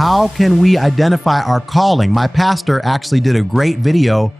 how can we identify our calling? My pastor actually did a great video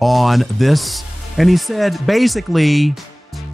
on this, and he said basically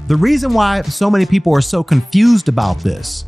the reason why so many people are so confused about this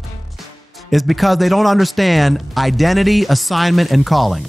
is because they don't understand identity, assignment, and calling.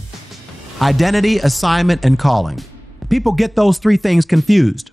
Identity, assignment, and calling. People get those three things confused.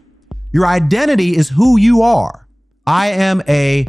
Your identity is who you are. I am a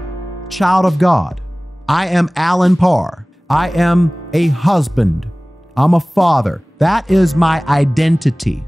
child of God. I am Allen Parr. I am a husband. I'm a father. That is my identity.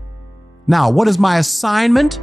Now, what is my assignment?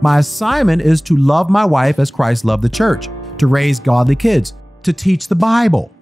My assignment is to love my wife as Christ loved the church, to raise godly kids, to teach the Bible,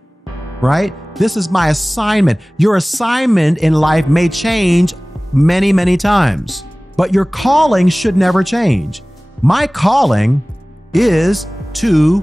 right? This is my assignment. Your assignment in life may change many, many times, but your calling should never change. My calling is to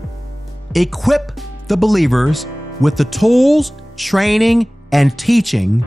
equip the believers with the tools, training, and teaching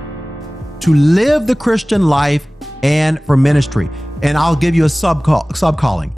to live the Christian life and for ministry. And I'll give you a sub sub calling.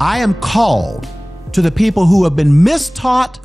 I am called to the people who have been mistaught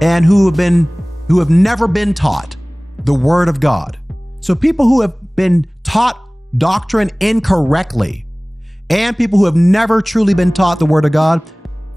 and who have been who have never been taught the word of God. So people who have been taught doctrine incorrectly and people who have never truly been taught the word of God,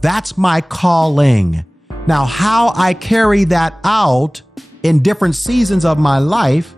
that's my calling. Now, how I carry that out in different seasons of my life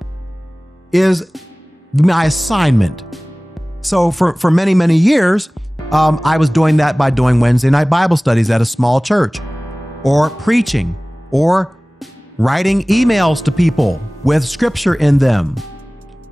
is my assignment. So for, for many, many years, um, I was doing that by doing Wednesday night Bible studies at a small church, or preaching, or writing emails to people with scripture in them.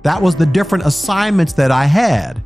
That was the different assignments that I had.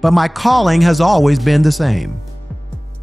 But my calling has always been the same.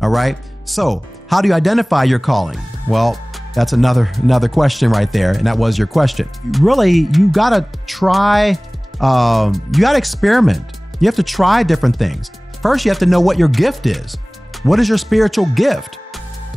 All right. So, how do you identify your calling? Well, that's another another question right there, and that was your question. Really, you gotta try. Um, you gotta experiment. You have to try different things. First, you have to know what your gift is. What is your spiritual gift?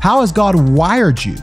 How has God wired you?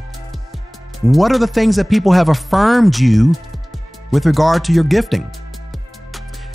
What are the things that people have affirmed you with regard to your gifting?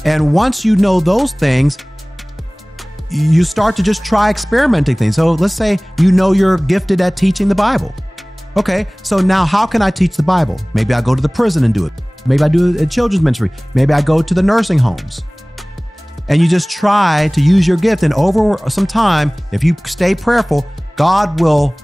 And once you know those things, you start to just try experimenting things. So let's say you know you're gifted at teaching the Bible. Okay, so now how can I teach the Bible? Maybe I go to the prison and do it. Maybe I do a children's ministry. Maybe I go to the nursing homes. And you just try to use your gift. And over some time, if you stay prayerful, God will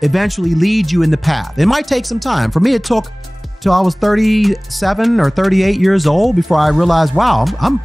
eventually lead you in the path. It might take some time. For me, it took till I was 37 or 38 years old before I realized, wow, I'm, I'm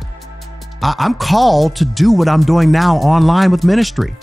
I'm called to do what I'm doing now online with ministry.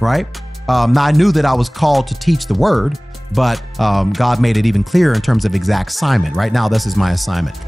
Right? Um, now I knew that I was called to teach the word, but um, God made it even clearer in terms of exact assignment. Right now, this is my assignment.